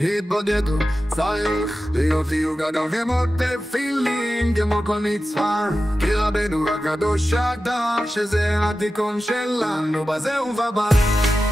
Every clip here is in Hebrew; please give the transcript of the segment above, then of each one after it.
התבודדו, צריך להיות תהיו גדול כמו תפילין, כמו כל מצווה. כי רבנו הקדוש ידע שזה התיקון שלנו בזה ובבא.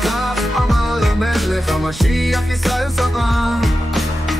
כך אמר למלך המשיח ישראל סבא.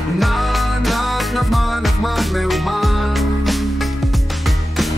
נא נא נחמן נחמן מאומן.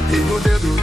התבודדו,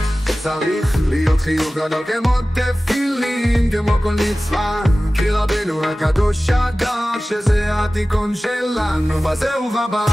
צריך להיות חיוך גדול כמו תפילין, כמו כל מצווה. כי רבנו הקדוש ידע שזה התיקון שלנו בזה ובבא.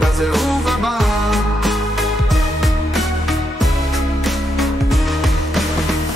בזה ובבא.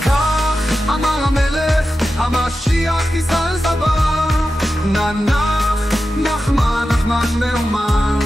כך אמר המלך, המשיח ישראל סבא. ננח, נחמן, נחמן מאומן.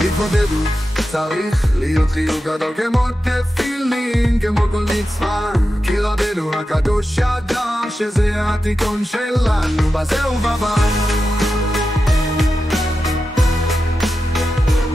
התמודדו, צריך להיות חיוב גדול כמו תפילין, כמו כל מצווה, כי רבנו הקדוש ידע שזה התיקון שלנו בזה ובבא.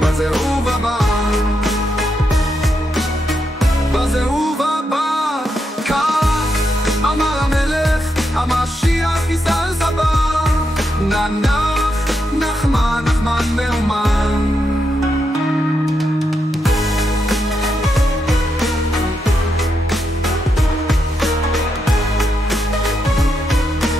בזה ובבא. בזה ובבא. כך אמר המלך, המשיח ישראל סבא. נח, נחמן, נחמן מאומן.